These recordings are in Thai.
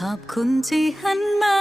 ขอบคุณที่หันมา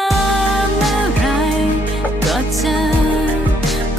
เมื่อไรก็เจอ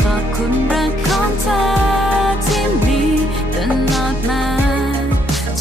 ขอบคุณรักของเธอที่มีตลอดมา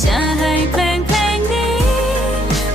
จะให้เพลงเพลงนี้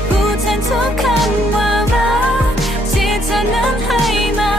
พูดแทนทุกคำว่ารักที่เธอนั้นให้มา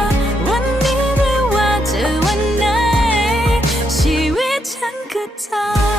วันนี้หรือว่าจะวันไหน ชีวิตฉันคือเธอ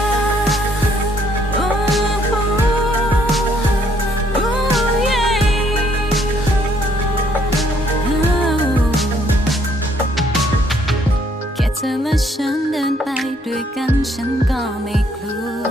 ธอและฉันเดินไปด้วยกันฉันก็ไม่กลัว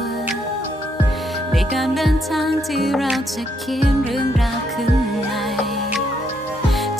ในการเดินทางที่เราจะเขียนเรื่องราวขึ้นใหม่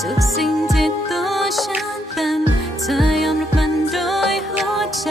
ทุกสิ่งที่ตัวฉันเป็นเธอยอมรับมันโดยหัวใจ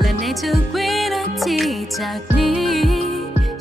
และในทุกวินาทีจากนี้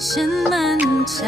ฉันมั่นใจ